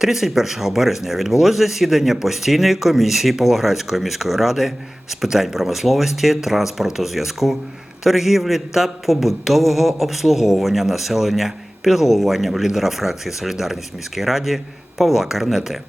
31 березня відбулось засідання постійної комісії Павлоградської міської ради з питань промисловості, транспорту, зв'язку, торгівлі та побутового обслуговування населення під головуванням лідера фракції Солідарність в міській раді Павла Карнети.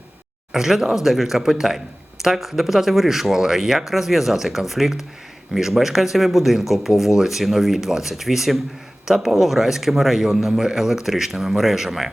Розглядалось декілька питань. Так, депутати вирішували, як розв'язати конфлікт між мешканцями будинку по вулиці Новій 28 та Павлоградськими районними електричними мережами.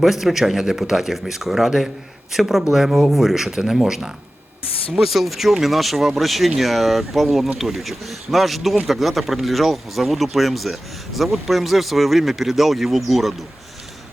Без втручання депутатів міської ради цю проблему вирішити не можна. Смысл в чем и нашего обращения к Павлу Анатольевичу. Наш дом когда-то принадлежал заводу ПМЗ. Завод ПМЗ в свое время передал его городу.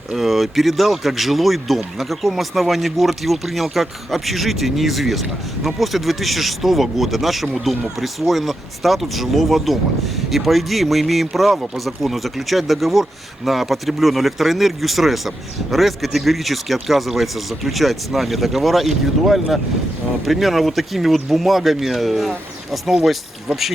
Э, Передал как жилой дом. На каком основании город его принял как общежитие, неизвестно. Но после 2006 года нашему дому присвоен статус жилого дома. И по идее мы имеем право по закону заключать договор на потребленную электроэнергию с РЭСом. РЭС категорически отказывается заключать с нами договора индивидуально, э, примерно вот такими вот бумагами, э, Да. основываясь вообще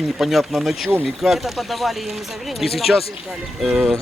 непонятно на чем и как. Это подавали им заявление, И они нам сейчас, ответ дали. э,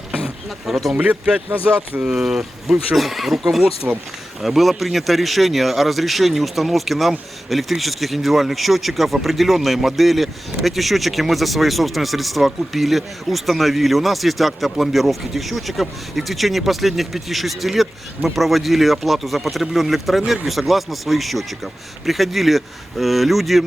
На Потом квартиру. лет пять назад э, бывшим руководством э, было принято решение о разрешении установки нам электрических индивидуальных счетчиков определенной модели. Эти счетчики мы за свои собственные средства купили, установили. У нас есть акты о пломбировке этих счетчиков. И в течение последних 5-6 лет мы проводили оплату за потребленную электроэнергию согласно своих счетчиков. Приходили э, люди,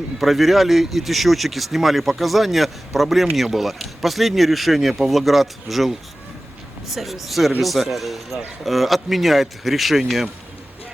проверяли эти счетчики, снимали показания, проблем не было. Последнее решение Павлоград жил Сервис. сервиса э, отменяет решение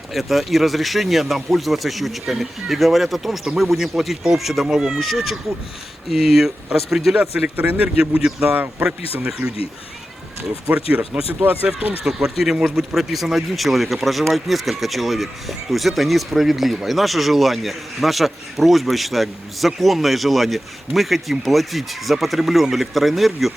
это и разрешение нам пользоваться счетчиками. И говорят о том, что мы будем платить по общедомовому счетчику, и распределяться электроэнергия будет на прописанных людей э, В квартирах. Но ситуация в том, что в квартире может быть прописан один человек, а проживают несколько человек. То есть это несправедливо. И наше желание, наша просьба, я считаю, законное желание, мы хотим платить за потребленную электроэнергию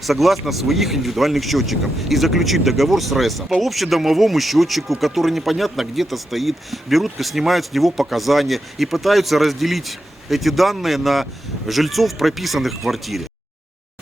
согласно своих индивидуальных счетчиков и заключить договор с РЭСом. По общедомовому счетчику, который непонятно где-то стоит, берут, снимают с него показания и пытаются разделить эти данные на жильцов, прописанных в квартире.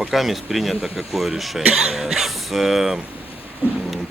Пока есть принято какое решение? С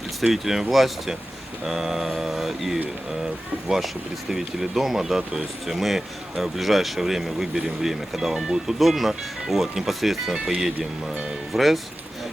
представителями власти э, и э, ваши представители дома, да, то есть мы э, в ближайшее время выберем время, когда вам будет удобно, вот, непосредственно поедем в РЭС,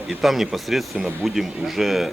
и там непосредственно будем уже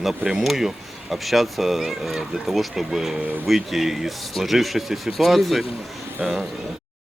напрямую общаться для того, чтобы выйти из сложившейся ситуации.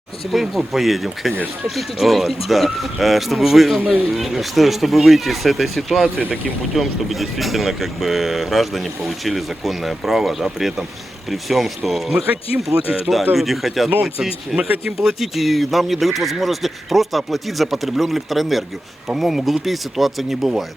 Э, по- по- Поедем, конечно. Хотите Вот, телевидение? да. Э, Чтобы, вы, что, чтобы выйти с этой ситуации таким путем, чтобы действительно как бы граждане получили законное право, да, при этом при всем, что Мы хотим платить, Э, кто-то да, люди хотят нонсенс. платить. Мы хотим платить, и нам не дают возможности просто оплатить за потребленную электроэнергию. По-моему, глупее ситуация не бывает.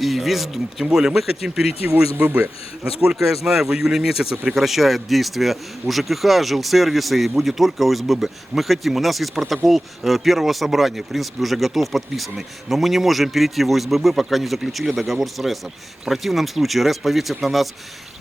И весь, тем более, мы хотим перейти в ОСББ. Насколько я знаю, в июле месяце прекращает действие у ЖКХ, жилсервисы, и будет только ОСББ. Мы хотим, у нас есть протокол э, первого собрания, в принципе, уже готов, подписанный. Но мы не можем перейти в ОСББ, пока не заключили договор с РЭСом. В противном случае РЭС повесит на нас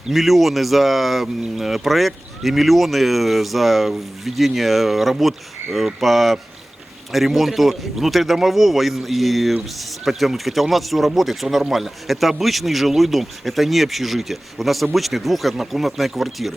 миллионы за э, проект и миллионы э, за введение работ по ремонту внутридомового и, и с- подтянуть. Хотя у нас все работает, все нормально. Это обычный жилой дом, это не общежитие. У нас обычные двух-однокомнатные квартиры.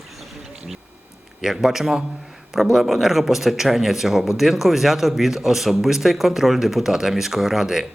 Як бачимо, проблему енергопостачання цього будинку взято під особистий контроль депутата міської ради.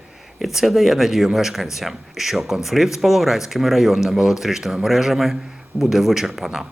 І це дає надію мешканцям, що конфлікт з Павлоградськими районними електричними мережами буде вичерпано.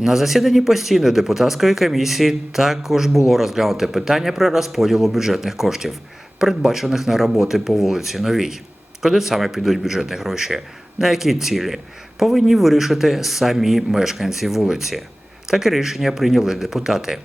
На засіданні постійної депутатської комісії також було розглянуте питання про розподілу бюджетних коштів, передбачених на роботи по вулиці Новій. Куди саме підуть бюджетні гроші, на які цілі, повинні вирішити самі мешканці вулиці. Таке рішення прийняли депутати.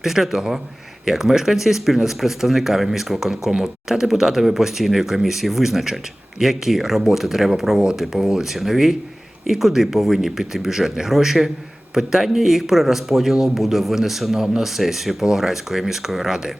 Після того, як мешканці спільно з представниками міськвиконкому та депутатами постійної комісії визначать, які роботи треба проводити по вулиці Новій і куди повинні піти бюджетні гроші, питання їх перерозподілу буде винесено на сесію Полоградської міської ради.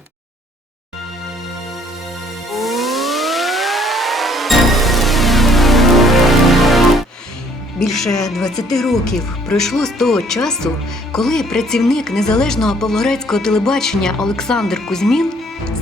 Більше 20 років пройшло з того часу, коли працівник незалежного павлоградського телебачення Олександр Кузьмін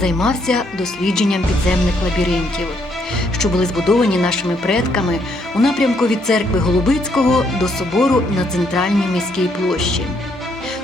займався дослідженням підземних лабіринтів. Що були збудовані нашими предками у напрямку від церкви Голубицького до собору на центральній міській площі.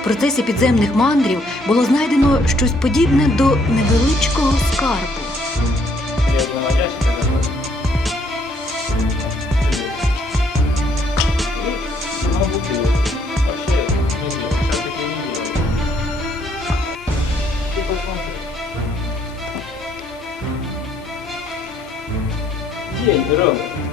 В процесі підземних мандрів було знайдено щось подібне до невеличкого скарбу.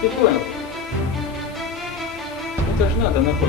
Ты понял? Это же надо находку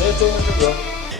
Я этого не.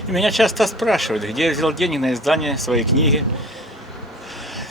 И Меня часто спрашивают, где я взял деньги на издание своей книги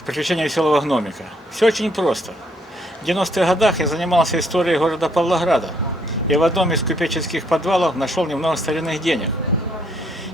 «Приключения веселого гномика». Все очень просто. В 90-х годах я занимался историей города Павлограда. И в одном из купеческих подвалов нашел немного старинных денег.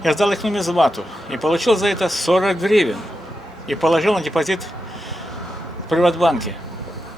Я сдал их нумизмату и получил за это 40 гривен. И положил на депозит в Приватбанке.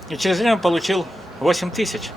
И через время получил 8 тысяч.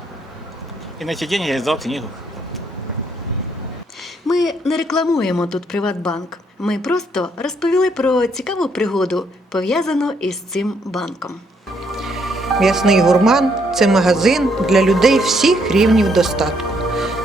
И на эти деньги я издал книгу. Ми не рекламуємо тут Приватбанк. Ми просто розповіли про цікаву пригоду, пов'язану із цим банком. М'ясний гурман це магазин для людей всіх рівнів достатку.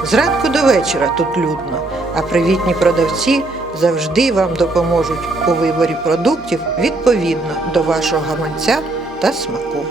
Зранку до вечора тут людно, а привітні продавці завжди вам допоможуть у виборі продуктів відповідно до вашого гаманця та смаку.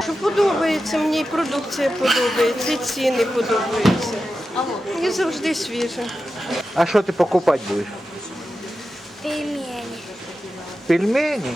Що подобається, мені і продукція подобається, і ціни подобаються. І завжди свіже. А що ти покупати будеш? Пельмени. Пельмені?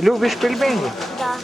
Любиш пельмені? Да.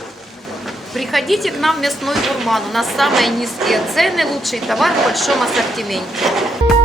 Приходите к нам в мясной гурман. У нас самые низкие цены, лучший товар в большом ассортименте.